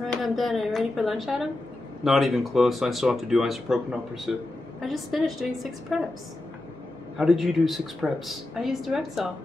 Alright, I'm done. Are you ready for lunch, Adam? Not even close. I still have to do isopropanol precip. I just finished doing six preps. How did you do six preps? I used Direct-zol.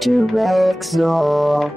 Direct-zol.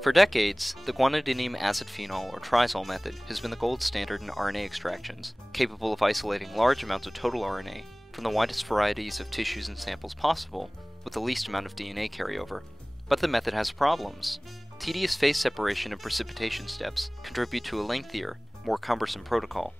For decades, the guanidinium acid phenol or TRIzol method has been the gold standard in RNA extractions, capable of isolating large amounts of total RNA from the widest varieties of tissues and samples possible with the least amount of DNA carryover. But the method has problems. Tedious phase separation and precipitation steps contribute to a lengthier, more cumbersome protocol.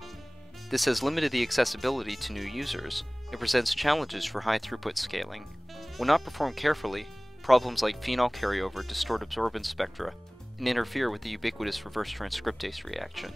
This has limited the accessibility to new users and presents challenges for high throughput scaling. When not performed carefully, problems like phenol carryover distort absorbance spectra and interfere with the ubiquitous reverse transcriptase reaction.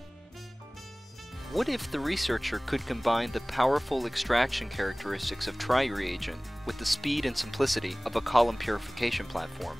What if the researcher could combine the powerful extraction characteristics of tri-reagent with the speed and simplicity of a column purification platform?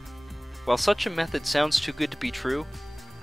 While such a method sounds too good to be true,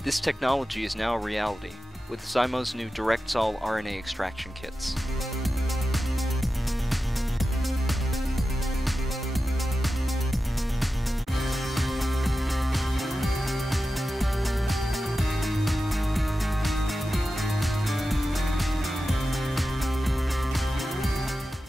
this technology is now a reality with Zymo's new Direct-zol RNA extraction kits.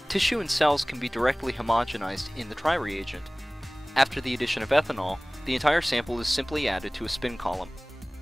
Tissue and cells can be directly homogenized in the tri-reagent. After the addition of ethanol, the entire sample is simply added to a spin column.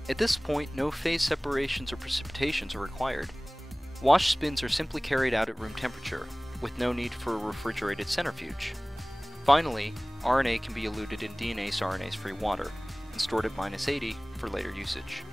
At this point, no phase separations or precipitations are required. Wash spins are simply carried out at room temperature, with no need for a refrigerated centrifuge. Finally, RNA can be eluted in DNase RNase-free water, and stored at minus 80 for later usage.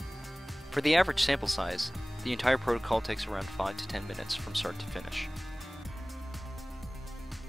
For the average sample size, the entire protocol takes around 5 to 10 minutes from start to finish.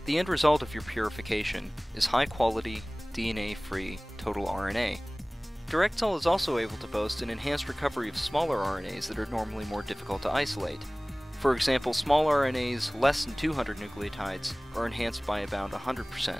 The end result of your purification is high quality, DNA free total RNA. Direct-zol is also able to boast an enhanced recovery of smaller RNAs that are normally more difficult to isolate. For example, small RNAs less than 200 nucleotides are enhanced by about 100%.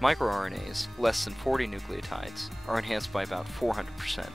MicroRNAs less than 40 nucleotides are enhanced by about 400%.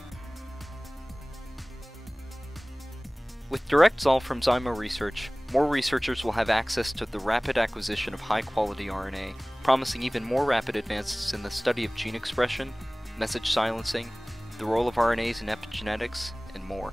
With Direct-zol from Zymo Research, more researchers will have access to the rapid acquisition of high quality RNA, promising even more rapid advances in the study of gene expression, message silencing, the role of RNAs in epigenetics, and more.